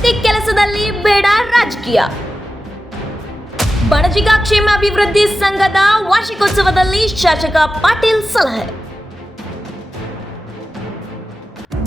ಅಭಿವೃದ್ಧಿ ಕೆಲಸದಲ್ಲಿ ಬೇಡ ರಾಜಕೀಯ. ಬಣಜಿಗ ಕ್ಷೇಮಾಭಿವೃದ್ಧಿ ಸಂಘದ ವಾರ್ಷಿಕೋತ್ಸವದಲ್ಲಿ ಶಾಸಕ ಪಾಟೀಲ್ ಸಲಹೆ.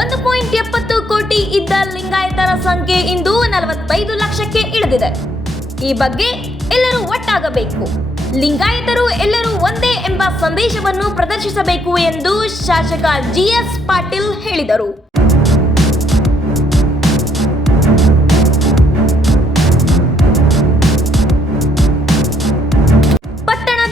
ಒಂದು ಪಾಯಿಂಟ್ ಎಪ್ಪತ್ತು ಕೋಟಿ ಇದ್ದ ಲಿಂಗಾಯತರ ಸಂಖ್ಯೆ ಇಂದು ನಲವತ್ತೈದು ಲಕ್ಷಕ್ಕೆ ಇಳಿದಿದೆ. ಈ ಬಗ್ಗೆ ಎಲ್ಲರೂ ಒಟ್ಟಾಗಬೇಕು. ಲಿಂಗಾಯತರು ಎಲ್ಲರೂ ಒಂದೇ ಎಂಬ ಸಂದೇಶವನ್ನು ಪ್ರದರ್ಶಿಸಬೇಕು ಎಂದು ಶಾಸಕ ಜಿಎಸ್ ಪಾಟೀಲ್ ಹೇಳಿದರು.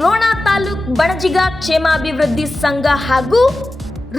ರೋಣ ತಾಲೂಕ್ ಬಣಜಿಗ ಕ್ಷೇಮಾಭಿವೃದ್ಧಿ ಸಂಘ ಹಾಗೂ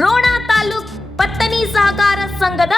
ರೋಣ ತಾಲೂಕ್ ಪತ್ತನಿ ಸಹಕಾರ ಸಂಘದ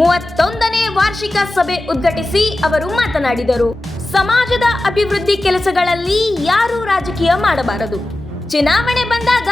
ಮೂವತ್ತೊಂದನೇ ವಾರ್ಷಿಕ ಸಭೆ ಉದ್ಘಾಟಿಸಿ ಅವರು ಮಾತನಾಡಿದರು. ಸಮಾಜದ ಅಭಿವೃದ್ಧಿ ಕೆಲಸಗಳಲ್ಲಿ ಯಾರೂ ರಾಜಕೀಯ ಮಾಡಬಾರದು. ಚುನಾವಣೆ ಬಂದಾಗ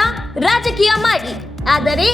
ರಾಜಕೀಯ ಮಾಡಿ. ಆದರೆ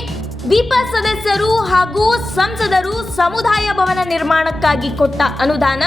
ವಿಪ ಸದಸ್ಯರು ಹಾಗೂ ಸಂಸದರು ಸಮುದಾಯ ಭವನ ನಿರ್ಮಾಣಕ್ಕಾಗಿ ಕೊಟ್ಟ ಅನುದಾನ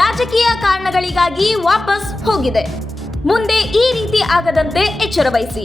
ರಾಜಕೀಯ ಕಾರಣಗಳಿಗಾಗಿ ವಾಪಸ್ ಹೋಗಿದೆ. ಮುಂದೆ ಈ ರೀತಿ ಆಗದಂತೆ ಎಚ್ಚರ ವಹಿಸಿ.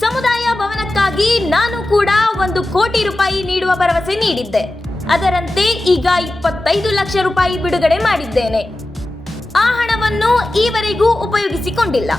ಸಮುದಾಯ ಭವನಕ್ಕಾಗಿ ನಾನು ಕೂಡ ಒಂದು ಕೋಟಿ ರೂಪಾಯಿ ನೀಡುವ ಭರವಸೆ ನೀಡಿದ್ದೆ. ಅದರಂತೆ ಈಗ ಇಪ್ಪತ್ತೈದು ಲಕ್ಷ ರೂಪಾಯಿ ಬಿಡುಗಡೆ ಮಾಡಿದ್ದೇನೆ. ಆ ಹಣವನ್ನು ಈವರೆಗೂ ಉಪಯೋಗಿಸಿಕೊಂಡಿಲ್ಲ.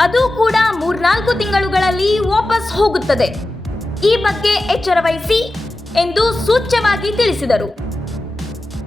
ಅದು ಕೂಡ ಮೂರ್ನಾಲ್ಕು ತಿಂಗಳುಗಳಲ್ಲಿ ವಾಪಸ್ ಹೋಗುತ್ತದೆ. ಈ ಬಗ್ಗೆ ಎಚ್ಚರ ವಹಿಸಿ ಎಂದು ಸೂಚ್ಯವಾಗಿ ತಿಳಿಸಿದರು.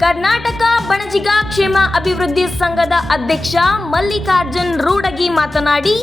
ಕರ್ನಾಟಕ ಬಣಜಿಗ ಕ್ಷೇಮ ಅಭಿವೃದ್ಧಿ ಸಂಘದ ಅಧ್ಯಕ್ಷ ಮಲ್ಲಿಕಾರ್ಜುನ್ ರೂಡಗಿ ಮಾತನಾಡಿ,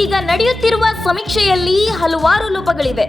ಈಗ ನಡೆಯುತ್ತಿರುವ ಸಮೀಕ್ಷೆಯಲ್ಲಿ ಹಲವಾರು ಲೋಪಗಳಿವೆ.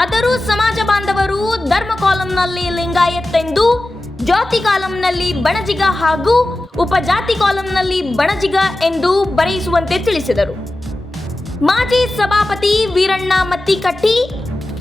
ಆದರೂ ಸಮಾಜ ಬಾಂಧವರು ಧರ್ಮ ಕಾಲಂನಲ್ಲಿ ಲಿಂಗಾಯತ್ತೆಂದು ಜಾತಿ ಕಾಲಂನಲ್ಲಿ ಬಣಜಿಗ ಹಾಗೂ ಉಪಜಾತಿ ಕಾಲಂನಲ್ಲಿ ಬಣಜಿಗ ಎಂದು ಬರೆಯಿಸುವಂತೆ ತಿಳಿಸಿದರು. ಮಾಜಿ ಸಭಾಪತಿ ವೀರಣ್ಣ ಮತ್ತಿಕಟ್ಟಿ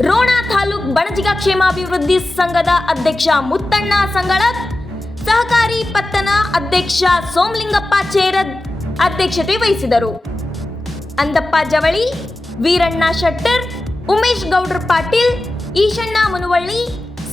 ರೋಣ ತಾಲೂಕ್ ಬಣಜಿಗ ಕ್ಷೇಮಾಭಿವೃದ್ಧಿ ಸಂಘದ ಅಧ್ಯಕ್ಷ ಮುತ್ತಣ್ಣ ಸಂಗಳತ್, ಸಹಕಾರಿ ಪತ್ತನ ಅಧ್ಯಕ್ಷ ಸೋಮಲಿಂಗಪ್ಪ ಚೇರದ್ ಅಧ್ಯಕ್ಷತೆ ವಹಿಸಿದರು. ಅಂದಪ್ಪ ಜವಳಿ, ವೀರಣ್ಣ ಶೆಟ್ಟರ್, ಉಮೇಶ್ ಗೌಡ್ರ ಪಾಟೀಲ್, ಈಶಣ್ಣ ಮುನುವಳ್ಳಿ,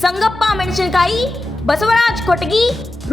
ಸಂಗಪ್ಪ ಮೆಣಸಿನಕಾಯಿ, ಬಸವರಾಜ್ ಕೊಟಗಿ,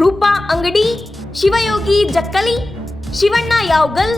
ರೂಪಾ ಅಂಗಡಿ, ಶಿವಯೋಗಿ ಜಕ್ಕಲಿ, ಶಿವಣ್ಣ ಯಾವ್ಗಲ್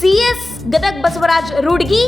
ಸಿಎಸ್ ಗದಗ್ ಬಸವರಾಜ್ ರೂಡ್ಗಿ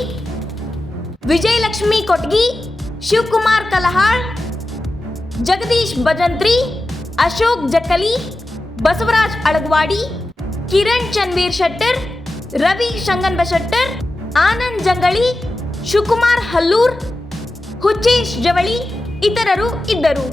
ವಿಜಯಲಕ್ಷ್ಮಿ ಕೊಟ್ಗಿ, ಶಿವಕುಮಾರ್ ಕಲಹಾಳ್, ಜಗದೀಶ್ ಭಜಂತ್ರಿ, ಅಶೋಕ್ ಜಕ್ಕಲಿ ಬಸವರಾಜ್ ಅಳಗ್ವಾಡಿ, ಕಿರಣ್ ಚನ್ವೀರ್ ಶೆಟ್ಟರ್, ರವಿ ಶಂಗನ್ ಶೆಟ್ಟರ್, ಆನಂದ್ ಜಂಗಳಿ, ಶಿವಕುಮಾರ್ ಹಲ್ಲೂರ್, ಹುಚ್ಚೇಶ್ ಜವಳಿ ಇತರರು ಇದ್ದರು.